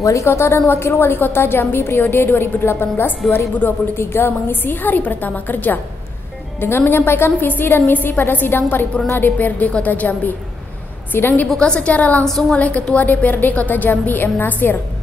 Wali Kota dan Wakil Wali Kota Jambi periode 2018-2023 mengisi hari pertama kerja dengan menyampaikan visi dan misi pada sidang paripurna DPRD Kota Jambi. Sidang dibuka secara langsung oleh Ketua DPRD Kota Jambi M Nasir.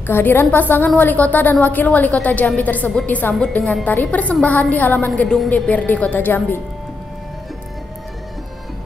Kehadiran pasangan wali kota dan wakil wali kota Jambi tersebut disambut dengan tari persembahan di halaman gedung DPRD Kota Jambi.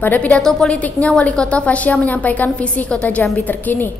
Pada pidato politiknya, Wali Kota Fasya menyampaikan visi Kota Jambi terkini,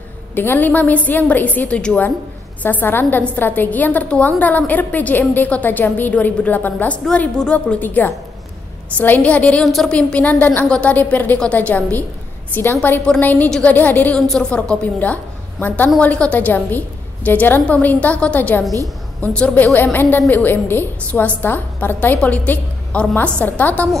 dengan lima misi yang berisi tujuan, sasaran, dan strategi yang tertuang dalam RPJMD Kota Jambi 2018-2023. Selain dihadiri unsur pimpinan dan anggota DPRD Kota Jambi, sidang paripurna ini juga dihadiri unsur Forkopimda, mantan wali Kota Jambi, jajaran pemerintah Kota Jambi, unsur BUMN dan BUMD, swasta, partai politik, ormas, serta tamu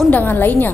undangan lainnya.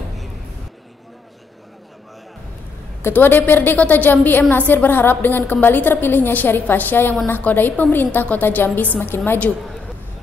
Ketua DPRD Kota Jambi M. Nasir berharap dengan kembali terpilihnya Syarif Fasya yang menahkodai pemerintah Kota Jambi semakin maju.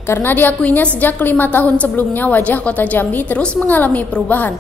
Karena diakuinya sejak lima tahun sebelumnya wajah Kota Jambi terus mengalami perubahan.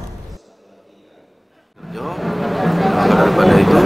Daripada itu,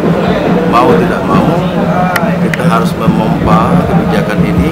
mau tidak mau, kita harus memompa kebijakan ini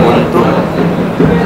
untuk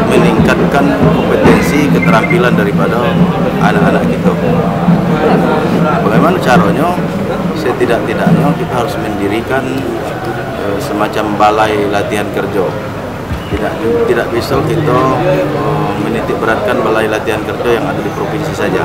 meningkatkan kompetensi keterampilan daripada anak-anak kita. Bagaimana caranya? setidak-tidaknya kita harus mendirikan uh, semacam balai latihan kerja. Tidak tidak bisa kita uh, menitik beratkan balai latihan kerja yang ada di provinsi saja.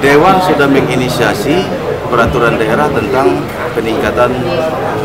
Dewan sudah menginisiasi peraturan daerah tentang peningkatan uh,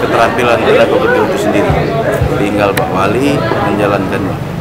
keterampilan tenaga kerja itu sendiri. Tinggal Pak Wali menjalankannya.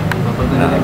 Nah,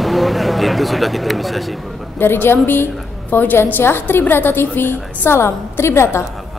itu sudah kita inisiasi. Dari Jambi, Faujan Syah, Tribrata TV, Salam Tribrata.